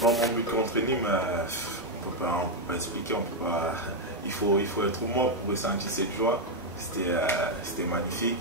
contre Nîmes, on ne peut pas expliquer, on peut pas, il, faut, il faut être mort pour ressentir cette joie. C'était euh, magnifique,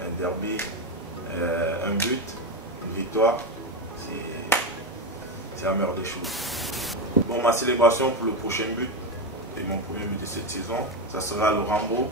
un derby, euh, un but, une victoire, c'est la meilleure des choses. Bon, ma célébration pour le prochain but, et mon premier but de cette saison, ça sera le Rambo.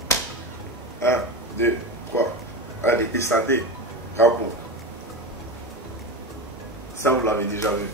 1, 2, 3, allez, descendez, Rambo. Ça, vous l'avez déjà vu.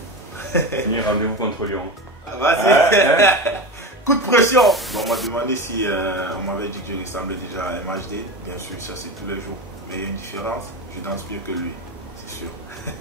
Rendez-vous contre Lyon. Ah, Vas-y. Coup de pression. Bon, on m'a demandé si euh, on m'avait dit que je ressemblais déjà à MHD. Bien sûr, ça c'est tous les jours. Mais il y a une différence. Je danse mieux que lui, c'est sûr.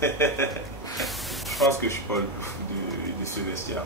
je pense que je suis pas le plus fou de, de ce vestiaire.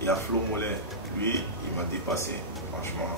Il y a Flo Mollet. Lui, il m'a dépassé. Franchement.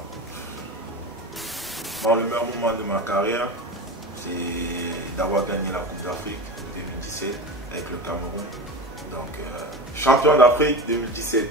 Bon, le meilleur moment de ma carrière, c'est d'avoir gagné la Coupe d'Afrique 2017 le Cameroun. Donc, euh, champion d'Afrique 2017.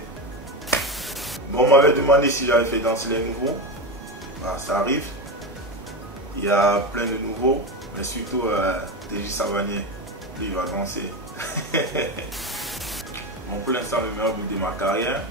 Bon, on m'avait demandé si j'avais fait danser les nouveaux. Bah, ça arrive. Il y a plein de nouveaux, mais surtout euh, Déji Savanier. Lui, il va danser. Mon plein ça le meilleur but de ma carrière.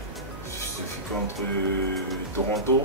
Ce fut contre euh, Toronto,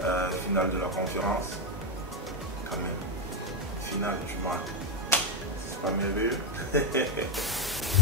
euh, finale de la conférence. Quand même. Finale du match. C'est pas merveilleux.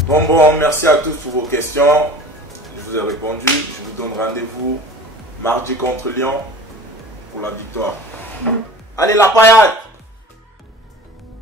Bon, bon, merci à tous pour vos questions. Je vous ai répondu. Je vous donne rendez-vous mardi contre Lyon pour la victoire. Allez, la paillade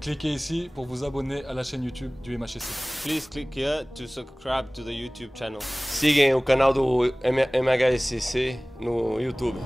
Cliquez ici pour vous abonner à la chaîne YouTube du MHSC. Please click here to subscribe to the YouTube channel. Sigam o canal do MHSC no YouTube.